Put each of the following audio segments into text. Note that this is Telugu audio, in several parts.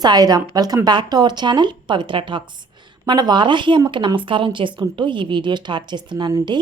Sairam welcome back to our channel Pavitra talks. మన వారాహి అమ్మకి నమస్కారం చేసుకుంటూ ఈ వీడియో స్టార్ట్ చేస్తున్నానండి.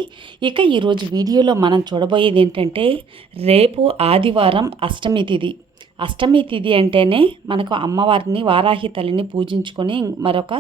ఇక ఈరోజు వీడియోలో మనం చూడబోయేది ఏంటంటే రేపు ఆదివారం అష్టమి తిథి అష్టమి తిథి అంటేనే మనకు అమ్మవారిని వారాహి తల్లిని పూజించుకొని మరొక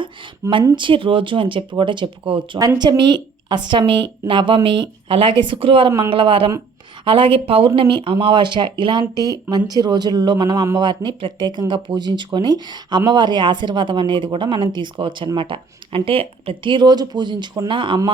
మంచి రోజు అని చెప్పి కూడా చెప్పుకోవచ్చు. పంచమి అష్టమి నవమి అలాగే శుక్రవారం మంగళవారం అలాగే పౌర్ణమి అమావాస్య ఇలాంటి మంచి రోజుల్లో మనం అమ్మవారిని ప్రత్యేకంగా పూజించుకొని అమ్మవారి ఆశీర్వాదం అనేది కూడా మనం తీసుకోవచ్చు అనమాట అంటే ప్రతిరోజు పూజించుకున్న అమ్మ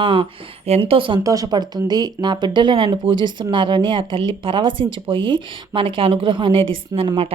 ఎంతో సంతోషపడుతుంది నా బిడ్డలు నన్ను పూజిస్తున్నారని ఆ తల్లి పరవశించిపోయి మనకి అనుగ్రహం అనేది ఇస్తుందన్నమాట.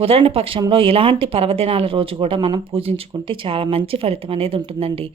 కుదరని పక్షంలో ఇలాంటి పర్వదినాల రోజు కూడా మనం పూజించుకుంటే చాలా మంచి ఫలితం అనేది ఉంటుందండి.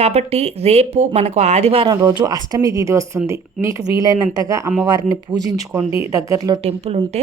కాబట్టి రేపు మనకు ఆదివారం రోజు అష్టమి తిథి వస్తుంది. మీకు వీలైనంతగా అమ్మవారిని పూజించుకోండి. దగ్గరలో టెంపుల్ ఉంటే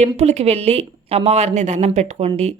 టెంపుల్కి వెళ్ళి అమ్మవారిని దండం పెట్టుకోండి.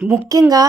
ముఖ్యంగా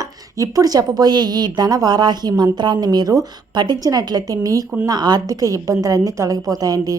ఇప్పుడు చెప్పబోయే ఈ ధన వారాహి మంత్రాన్ని మీరు పఠించినట్లయితే మీకున్న ఆర్థిక ఇబ్బందులన్నీ తొలగిపోతాయండి.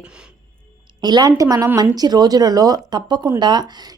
ఇలాంటి మనం మంచి రోజులలో తప్పకుండా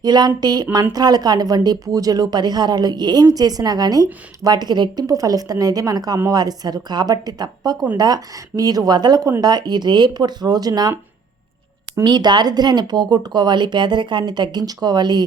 ఇలాంటి మంత్రాలు కానివ్వండి పూజలు పరిహారాలు ఏమి చేసినా కానీ వాటికి రెట్టింపు ఫలితం అనేది మనకు అమ్మవారిస్తారు. కాబట్టి తప్పకుండా మీరు వదలకుండా ఈ రేపు రోజున మీ దారిద్ర్యాన్ని పోగొట్టుకోవాలి పేదరికాన్ని తగ్గించుకోవాలి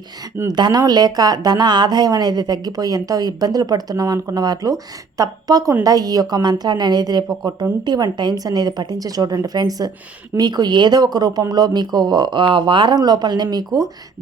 ధనం లేక ధన ఆదాయం అనేది తగ్గిపోయి ఎంతో ఇబ్బందులు పడుతున్నాం అనుకున్న వాళ్ళు తప్పకుండా ఈ యొక్క మంత్రాన్ని అనేది రేపు ఒక ట్వంటీ వన్ టైమ్స్ అనేది పఠించి చూడండి ఫ్రెండ్స్. మీకు ఏదో ఒక రూపంలో మీకు వారం లోపలనే మీకు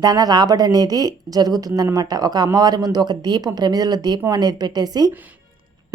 ధన రాబడి అనేది జరుగుతుందనమాట ఒక అమ్మవారి ముందు ఒక దీపం ప్రమిదలో దీపం అనేది పెట్టేసి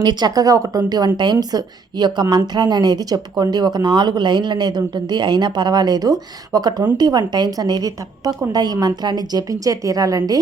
మీరు చక్కగా ఒక ట్వంటీ వన్ టైమ్స్ ఈ యొక్క మంత్రాన్ని అనేది చెప్పుకోండి. ఒక నాలుగు లైన్లు అనేది ఉంటుంది. అయినా పర్వాలేదు. ఒక ట్వంటీ వన్ టైమ్స్ అనేది తప్పకుండా ఈ మంత్రాన్ని జపించే తీరాలండి.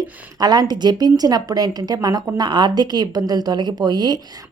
అలాంటి జపించినప్పుడు ఏంటంటే మనకున్న ఆర్థిక ఇబ్బందులు తొలగిపోయి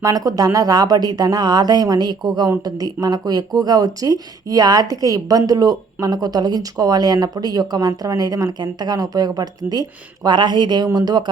మనకు ధన రాబడి ధన ఆదాయం అని ఎక్కువగా ఉంటుంది. మనకు ఎక్కువగా వచ్చి ఈ ఆర్థిక ఇబ్బందులు మనకు తొలగించుకోవాలి అన్నప్పుడు ఈ యొక్క మంత్రం అనేది మనకు ఎంతగానో ఉపయోగపడుతుంది. వారాహిదేవి ముందు ఒక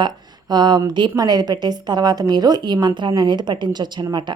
దీపం అనేది పెట్టేసి తర్వాత మీరు ఈ మంత్రాన్ని అనేది పట్టించవచ్చు అనమాట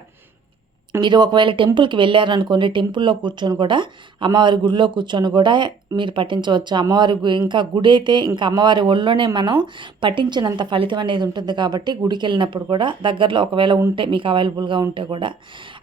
మీరు ఒకవేళ టెంపుల్కి వెళ్ళారనుకోండి టెంపుల్లో కూర్చొని కూడా అమ్మవారి గుడిలో కూర్చొని కూడా మీరు పట్టించవచ్చు అమ్మవారి ఇంకా గుడి అయితే ఇంకా అమ్మవారి ఒళ్ళోనే మనం పట్టించినంత ఫలితం అనేది ఉంటుంది కాబట్టి గుడికి వెళ్ళినప్పుడు కూడా దగ్గరలో ఒకవేళ ఉంటే మీకు అవైలబుల్గా ఉంటే కూడా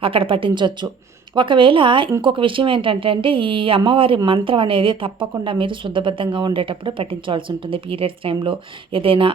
అక్కడ పట్టించవచ్చు ఒకవేళ ఇంకొక విషయం ఏంటంటే అండి ఈ అమ్మవారి మంత్రం అనేది తప్పకుండా మీరు శుద్ధబద్ధంగా ఉండేటప్పుడు పట్టించవలసి ఉంటుంది. పీరియడ్స్ టైంలో ఏదైనా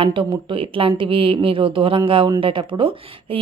అంటు ముట్టు. ఇట్లాంటివి మీరు దూరంగా ఉండేటప్పుడు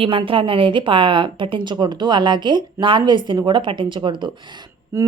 ఈ మంత్రాన్ని అనేది పా పఠించకూడదు. అలాగే నాన్ వెజ్ తిని కూడా పఠించకూడదు.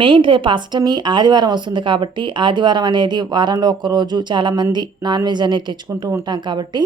మెయిన్ రేపు అష్టమి ఆదివారం వస్తుంది కాబట్టి ఆదివారం అనేది వారంలో ఒకరోజు చాలామంది నాన్ వెజ్ అనేది తెచ్చుకుంటూ ఉంటాం కాబట్టి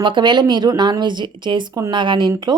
ఒకవేళ మీరు నాన్ వెజ్ చేసుకున్నా కానీ ఇంట్లో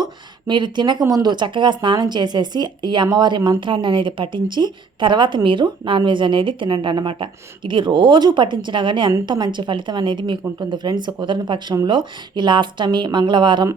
మీరు తినకముందు చక్కగా స్నానం చేసేసి ఈ అమ్మవారి మంత్రాన్ని అనేది పఠించి తర్వాత మీరు నాన్ వెజ్ అనేది తినండి అనమాట ఇది రోజు పఠించినా కానీ అంత మంచి ఫలితం అనేది మీకు ఉంటుంది ఫ్రెండ్స్. కుదరని పక్షంలో ఇలా అష్టమి మంగళవారం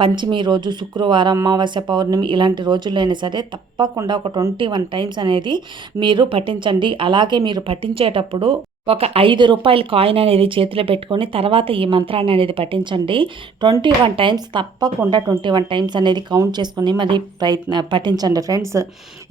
పంచమి రోజు శుక్రవారం అమావాస్య పౌర్ణమి ఇలాంటి రోజులైనా సరే తప్పకుండా ఒక ట్వంటీ వన్ టైమ్స్ అనేది మీరు పఠించండి. అలాగే మీరు పఠించేటప్పుడు ఒక ఐదు రూపాయల కాయిన్ అనేది చేతిలో పెట్టుకొని తర్వాత ఈ మంత్రాన్ని అనేది పఠించండి. ట్వంటీ వన్ టైమ్స్ తప్పకుండా ట్వంటీ వన్ టైమ్స్ అనేది కౌంట్ చేసుకొని మరి ప్రయత్న పఠించండి ఫ్రెండ్స్.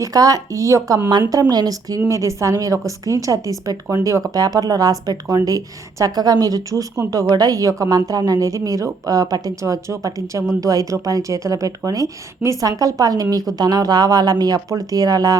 ఇక ఈ యొక్క మంత్రం నేను స్క్రీన్ మీద ఇస్తాను. మీరు ఒక స్క్రీన్ షాట్ తీసి పెట్టుకోండి ఒక పేపర్లో రాసి పెట్టుకోండి. చక్కగా మీరు చూసుకుంటూ కూడా ఈ యొక్క మంత్రాన్ని అనేది మీరు పఠించవచ్చు. పఠించే ముందు ఐదు రూపాయలు చేతిలో పెట్టుకొని మీ సంకల్పాలని మీకు ధనం రావాలా మీ అప్పులు తీరాలా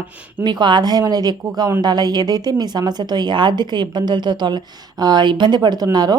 మీకు ఆదాయం అనేది ఎక్కువగా ఉండాలా ఏదైతే మీ సమస్యతో ఈ ఆర్థిక ఇబ్బంది ఇబ్బందులతో తొల ఇబ్బంది పడుతున్నారో.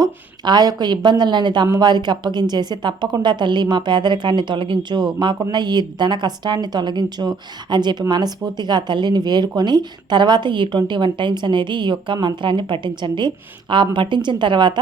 ఆ యొక్క ఇబ్బందులనేది అమ్మవారికి అప్పగించేసి తప్పకుండా తల్లి మా పేదరికాన్ని తొలగించు మాకున్న ఈ ధన కష్టాన్ని తొలగించు అని చెప్పి మనస్ఫూర్తిగా ఆ తల్లిని వేడుకొని తర్వాత ఈ ట్వంటీ వన్ టైమ్స్ అనేది ఈ యొక్క మంత్రాన్ని పఠించండి. ఆ పఠించిన తర్వాత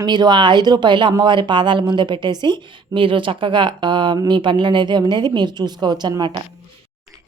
మీరు ఆ ఐదు రూపాయలు అమ్మవారి పాదాల ముందే పెట్టేసి మీరు చక్కగా మీ పనులు అనేది అనేది మీరు చూసుకోవచ్చు అనమాట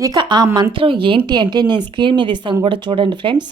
ఇక ఆ మంత్రం ఏంటి అంటే నేను స్క్రీన్ మీద ఇస్తాను కూడా చూడండి ఫ్రెండ్స్.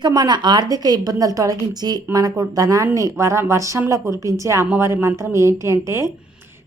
ఇక మన ఆర్థిక ఇబ్బందులు తొలగించి మనకు ధనాన్ని వర వర్షంలో కురిపించే అమ్మవారి మంత్రం ఏంటి అంటే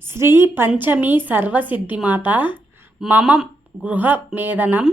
శ్రీ పంచమి సర్వసిద్ధిమాత మమ గృహ మేదనం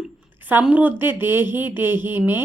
సమృద్ధి దేహి దేహి మే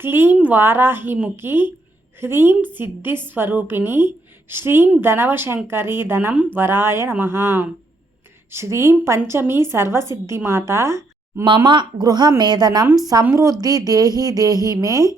క్లీం వారాహిముఖి హ్రీం సిద్ధి స్వరూపిణి శ్రీం ధనవశంకరి ధనం వరాయ నమ. శ్రీం పంచమి సర్వసిద్ధిమాత మమ గృహమేదనం సమృద్ధి దేహి దేహి మే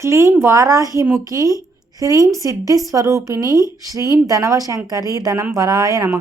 క్లీం వారాహిముఖి హ్రీం సిద్ధిస్వరూపిణి శ్రీం ధనవశంకరి ధనం వరాయ నమ.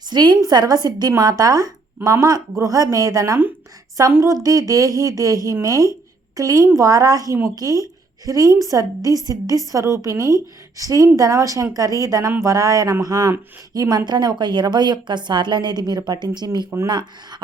శ్రీం సర్వసిద్ధిమాత మమ గృహమేదనం సమృద్ధి దేహి దేహి మే క్లీం వారాహిముఖి హ్రీం సద్ది సిద్ధిస్వరూపిణి శ్రీం ధనవశంకరి ధనం వరాయ నమ. ఈ మంత్రాన్ని ఒక ఇరవై ఒక్క సార్లు అనేది మీరు పఠించి మీకున్న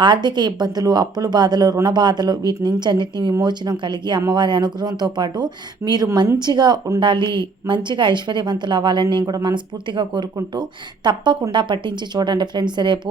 ఆర్థిక ఇబ్బందులు అప్పుల బాధలు రుణ బాధలు వీటి నుంచి అన్నిటిని విమోచనం కలిగి అమ్మవారి అనుగ్రహంతో పాటు మీరు మంచిగా ఉండాలి మంచిగా ఐశ్వర్యవంతులు అవ్వాలని నేను కూడా మనస్ఫూర్తిగా కోరుకుంటూ తప్పకుండా పట్టించి చూడండి ఫ్రెండ్స్ రేపు.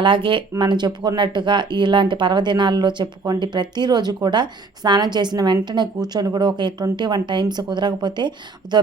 అలాగే మనం చెప్పుకున్నట్టుగా ఇలాంటి పర్వదినాల్లో చెప్పుకోండి. ప్రతిరోజు కూడా స్నానం చేసిన వెంటనే కూర్చొని కూడా ఒక ట్వంటీ వన్ టైమ్స్ కుదరకపోతే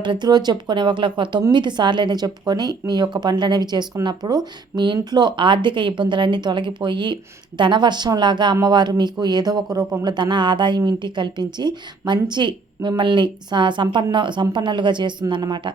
ప్రతిరోజు చెప్పుకునే ఒక తొమ్మిది సార్లు అయినా చెప్పుకొని మీ యొక్క పనులు అనేవి చేసుకున్నప్పుడు మీ ఇంట్లో ఆర్థిక ఇబ్బందులన్నీ తొలగిపోయి ధనవర్షంలాగా అమ్మవారు మీకు ఏదో ఒక రూపంలో ధన ఆదాయం ఇంటికి కల్పించి మంచి మిమ్మల్ని సంపన్న సంపన్నులుగా చేస్తుందన్నమాట.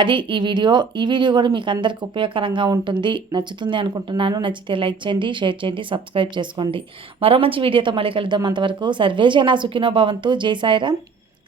అది ఈ వీడియో. ఈ వీడియో కూడా మీకు అందరికి ఉపయోగకరంగా ఉంటుంది. నచ్చుతుంది అనుకుంటున్నాను. నచ్చితే లైక్ చేయండి షేర్ చేయండి సబ్స్క్రైబ్ చేసుకోండి. మరో మంచి వీడియోతో మళ్ళీ కలుద్దాం అంతవరకు. సర్వేజన సుఖినో భవంతు. జై సాయిరామ్.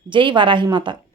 జై వారాహిమాత